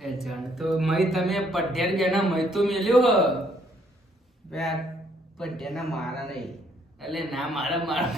એ જાણ તો મય તમે પઢિયાર બેના મય તો મેલ્યો હ. બે પઢિયાના મારા નહીં. એટલે ના મારા મારા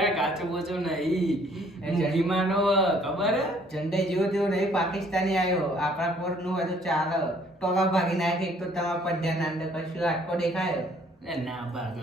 આ કાચો બોચો નહીં. એ જાણ- ખબર ઝંડે જેવો તેવો નહીં પાકિસ્તાની આવ્યો. આપણા પોરનું હોય તો ચાલે ટોકા ભાગી નાખે એક તો તમારા પઢિયાના અંદર કશું આટકો દેખાય. એ ના ભાગ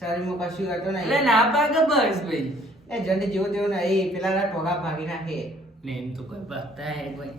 શરીરમાં કશું હતો એટલે નહીં ના ભાગ બસ ભાઈ. એ ઝંડે જેવો તેવો નહીં પેલા ટોકા ભાગી નાખે. ને એમ તો કોઈ ભાગતા હે ભાઈ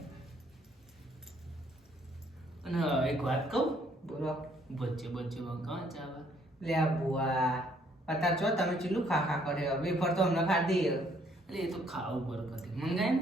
અને એક વાત કહું? બોલો. બચ્ચે બચ્ચે કાં ચાવા લે આ બુઆ અત્યારે છો તમે ચીલું ખા ખા કરે વેફર તો અમને ખાધી એટલે એ તો ખાવું પર કદી મંગાય ને?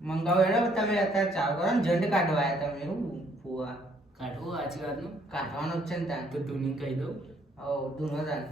મંગાવો એનો તમે અત્યારે ચાલુ કરો ને જંડ કાઢવા આવ્યા તમે એવું બુઆ. કાઢવું આજી વાતનું કાઢવાનું જ છે ને તાન તો ટુની કહી દઉં. ઓ ધૂનો તાન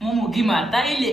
હું મૂકી માતા લે.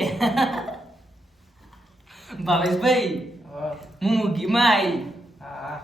ભાવેશભાઈ હા હું મૂગી માં આવી હા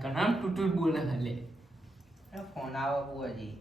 કનામ ટૂટુર બોલે હલે ફોન આવો બુઆજી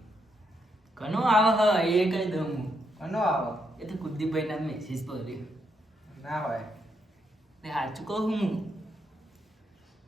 કનો આવે હ એ કહી દઉં હું કનો આવો એ તો કુલદીપભાઈ ના મેસેજ પડ્યો ના હોય ને સાચું કહું હું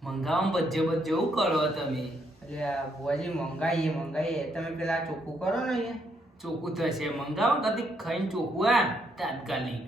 મંગાવામાં બજ્જે બજ્જે એવું કરો તમે એટલે બુઆજી મંગાઈએ મંગાઈએ. તમે પેલા ચોખ્ખું કરો ને અહીંયા. ચોખ્ખું થશે મંગાવો કદી ખાઈને ચોખ્ખું આ તાત્કાલિક.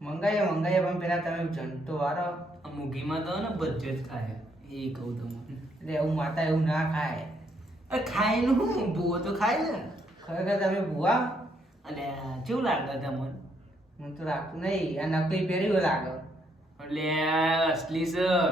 મંગાઈએ મંગાઈએ પણ પેલા તમે જંતો વારો. મૂગીમાં તો ને બધે જ ખાય. એ કહું તમને. એટલે એવું માતા એવું ના ખાય. અરે ખાઈને હું? ભૂવો તો ખાય ને. ખરેખર તમે બુઆ અને કેવું લાગે તમને? મને તો લાગતું નહીં. આ નકલી પહેર્યું લાગે. એટલે અસલી સર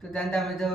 તો ત્યાં તમે તો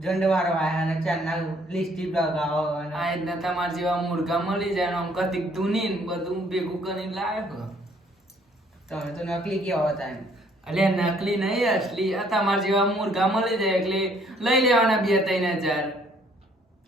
જંડ વાળો આવ્યા અને ચારના લિસ્ટી લગાવો અને આ રીતના તમારા જેવા મુર્ગા મળી જાય આમ કતિક ધૂની ને બધું ભેગું કરીને લાવ્યો તમે તો નકલી કેવો હતા એમ. અલે નકલી નહીં અસલી. આ તમારા જેવા મુર્ગા મળી જાય એટલે લઈ લેવાના બે ત્રણ હજાર.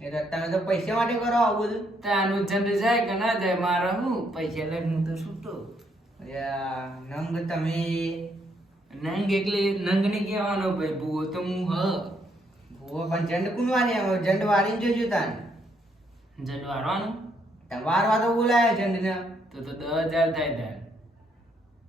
એટલે તમે તો પૈસા માટે કરો આવું બધું. તાનું જંડ જાય કે ના જાય મારે હું પૈસા લઈને હું તો છૂટો એટલે નંગ તમે. નંગ એટલે નંગ ને કહેવાનો ભાઈ ભૂવો તો હું હ. ભૂવો પણ જંડ કુનવાની આવે? જંડ વાળીને જોજો તાન જંડ વાળવાનું વારવા તો બોલાયો જંડને. તો તો દસ હજાર થાય તાર.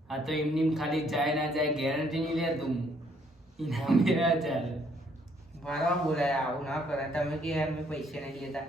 આ તો એમની ખાલી જાય ના જાય ગેરંટી નહીં લે તું. એના બે હજાર. વારવા બોલાય આવું ના કરે તમે કે અમે પૈસા નહીં લેતા.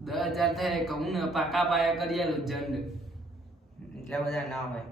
દસ હજાર થાય કહું ને પાકા પાયા કરી આલું જંડ. એટલા બધા ના હોય.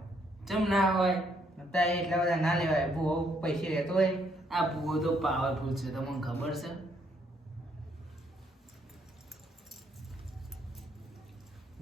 ચમ ના હોય? અત્યારે એટલા બધા ના લેવાય. બહુ પૈસે રહેતો હોય. આ ભૂવો તો પાવરફુલ છે તમને ખબર છે?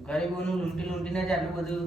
ગરીબોનું લૂંટી લૂંટીને જ આટલું બધું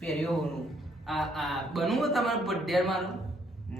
પહેર્યો હોનું આ આ બનવું તમારું પઢિયાર મારું?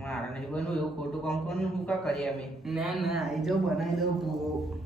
મારે નહીં બનવું એવું ખોટું કામ કોણ શું કા કરીએ અમે? ના ના. આવી જાઓ બનાવી દઉં ભૂવો.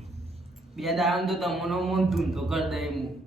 બે દાડા તો તમોનો મોન ધૂંધો કરી દઈ હું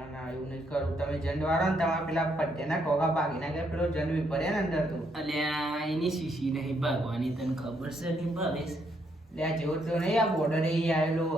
ના ના એવું નહીં કરું. તમે જંડ વાળો ને તમારા પેલા પટ્ટેના કોગા ભાગી નાખે પેલો જંડ પડે ને અંદર તો. અલ્યા એની શીશી નહીં ભાગવાની તને ખબર છે નહીં ભાવેશ એટલે આ જેવો તો નહીં આ બોર્ડર એ આવેલો.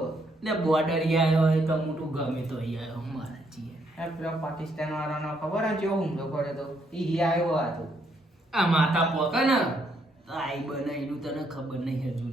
ને બોર્ડર આવ્યો હોય તો મોટું ગમે તો અહીં આવ્યો મારા આ પેલો પાકિસ્તાન વાળાનો ખબર જેવો હુમલો કર્યો તો એ આવ્યો આ તો. આ માતા પોકે ને? આઈ બનાવીનું તને ખબર નહીં હજુ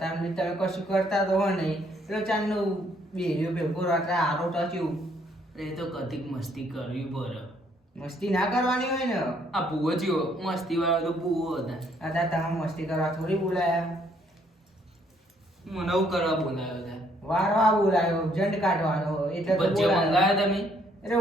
તમે તમે કશું કરતા તો હોય નહીં. પેલો ચાંદનું બેરીઓ ભેગો રાત્રે આરો ટચ્યું એ તો કતિક મસ્તી કરવી પડે. મસ્તી ના કરવાની હોય ને? આ ભૂવો જીવો મસ્તી વાળો તો ભૂવો હતા. અત્યારે તમે મસ્તી કરવા થોડી બોલાયા. મને એવું કરવા બોલાયો હતા. વારવા બોલાયો જંડ કાઢવાનો એટલે તો બોલાયો. તમે? એટલે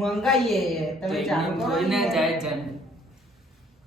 મંગાઈએ તમે ચાલુ કરો ને. જાય જંડ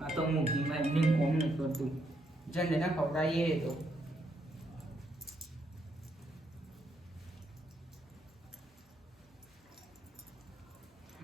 આ તો મૂકીમાં એમની કોમ નહીં કરતું જંડને ખવડાવીએ એ તો.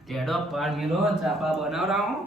ટેડો પાડ મેલો ચાપા બનાવરા હું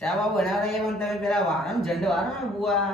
ચાપા બનાવરા એ પણ તમે પેલા વાળો ને જંડ વાળો ને બુઆ.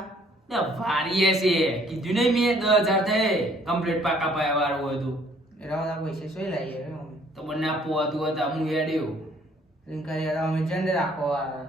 ને વારીએ છે કીધું નહીં મેં દસ હજાર થાય. કમ્પ્લીટ પાકા પાયા વાળું હોય તો. એટલા બધા પૈસા સોઈ લઈએ તો મને ના પોતું હતા હું હેડ્યો રિંકા કરી હવે અમે જંડ રાખો વાળા.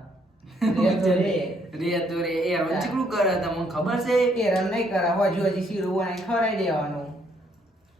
રે. તો રે. એ રંચકલું ચીકલું કરે તમને ખબર છે? એ રન નહીં કરા. હજુ હજી શીરું બનાવી ખવડાવી દેવાનું.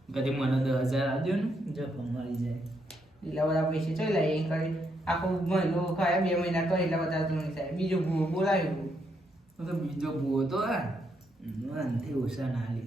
કદી મને દસ હજાર આપજો ને. જખમ મળી જાય. એટલા બધા પૈસા ચોઈ એ કરી આખો મહિનો ખાય બે મહિના તો એટલા બધા તો થાય. બીજો ભૂ બોલાવ્યું. તો બીજો ભૂવો તો આનથી ઓછા ના લે.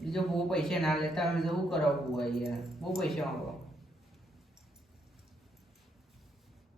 બીજો બહુ પૈસા ના લેતા અમે જવું કરો બહુ યાર બહુ પૈસા માંગો.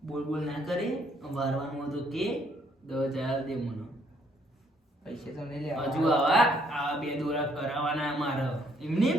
બોલ બોલ ના કરે? વારવાનું હતું કે દસ હજાર દે મને. પૈસા તો નહીં લેવા હજુ આવા આવા બે દોરા કરાવવાના મારા. એમને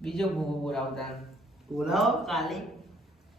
બીજો બહુ બોલાવતા. બોલાવો કાલે.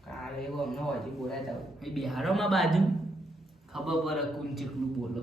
કાલે એવું અમને હજી બોલાતા એ બિહારોમાં બાજુ? ખબર પડે કોણ ચીકનું બોલો.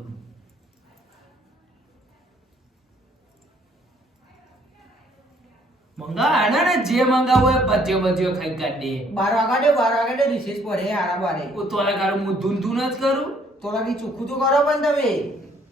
મંગાવાના ને જે મંગાવો એ ભજ્યો ભજ્યો ખાઈ કાઢ દે બાર વાગાડે બાર વાગાડે રિસેસ પડે આરા બારે. ઓ તોલા કારો હું ધૂન ધૂન જ કરું? તો લાગી ચોખ્ખું તો કરો પણ તમે.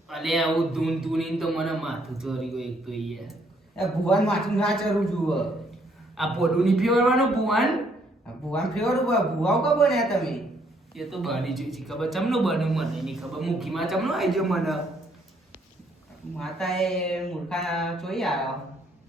અલે આવું ધૂન ધૂની તો મને માથું ચોરી ગયું એક તો યાર એ ભુવન માથું ના ચરું જુઓ આ પોડું ની ફેરવાનું ભુવાન? ભુવન ફેવર ભુવાઓ કા બન્યા તમે? એ તો બની જઈ છે ખબર. ચમનું બન્યું મને એની ખબર. મુખીમાં ચમનું આવી ગયો મને? માતા એ મૂર્ખા જોઈ આવ્યો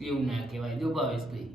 એવું ના કહેવાય. જો ભાવેશભાઈ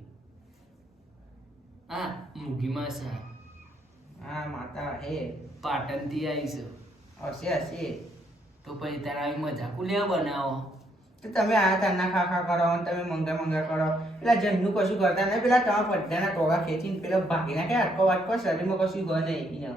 હા મુખીમાં સા હા માતા હે. પાટણથી આવી છે. હશે હશે. તો પછી તારા આવી મજાકું લેવા બનાવો? તો તમે આયા તાના ખા ખા કરો અને તમે મંગા મંગા કરો. પેલા જન્નું કશું કરતા નહીં પેલા તમારા પડદાના ટોળા ખેંચીને પેલા ભાગી નાખે આટકો વાટકો શરીરમાં કશું ગયો નહીં એને.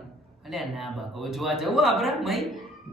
અલે ના ભાગો જોવા જવું આપણે મય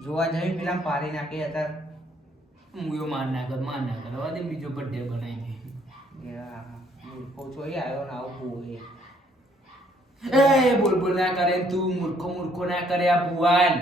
જોવા જવી પેલા પાડી નાખે હતા. હું યો માર ના કર માર ના કર હવે દે બીજો બર્થડે બનાવી દે મૂર્ખો એ આવ્યો ને આવું એ. બોલ બોલ ના કરે તું મૂર્ખો મૂર્ખો ના કરે આ ભુવાન.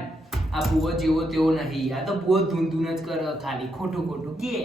આ ભુવો જેવો તેવો નહીં. આ તો ભુવો ધૂન ધૂન જ કરો ખાલી ખોટું ખોટું. કે?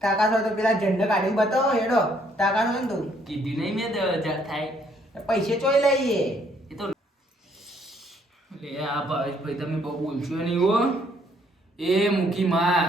તાકાત હોય તો પેલા ઝંડો કાઢી બતાવો હેડો. તાકાત હોય ને તો. કીધું નહીં મેં હજાર થાય. પૈસે ચોઈ લઈએ. એ તો લે આ ભાવેશભાઈ તમે બહુ બોલશો નહીં હો. એ મુખી માં.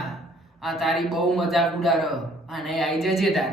આ તારી બહુ મજાક ઉડાડ. અને આવી જજે તાર.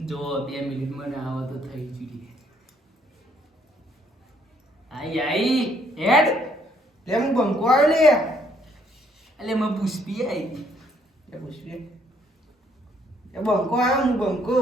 જો બે મિનિટ મને આવો તો થઈ જુદી આઈ આઈ. હેડ. લે હું બંકો આવ્યો લે. એટલે મેં પુષ્પી આવી એ પૂછીએ એ બંકો આવ્યો હું બંકો.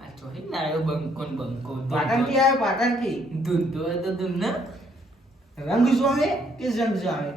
આ ચોહી ના આવ્યો બંકો ને બંકો. પાટણથી આવ્યો પાટણથી. ધૂંધો હોય તો ધૂન ને રંગ સ્વામી કે જંગ સ્વામી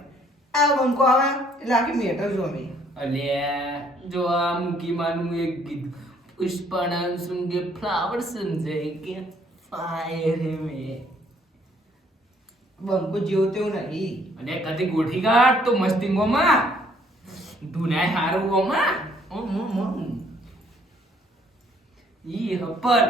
આ બંકો આવે એટલે આખી મેટર સ્વામી અલ્યા જો આ મૂકી માનું એક ગીત. પુષ્પના સુંગે ફ્લાવર સમજે કે ફાયર મે. બંકો જેવો તેવો નહીં અને કદી ગોઠી કાઢ તો મસ્તિંગોમાં ધુનાય હારું ગોમાં. ઈ હપર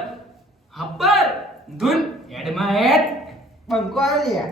હપર ધૂન હેડમાં હેડ. બંકો આવે લે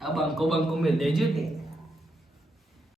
આ બંકો બંકો મેલ દેજો ને